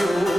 you.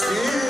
Christine.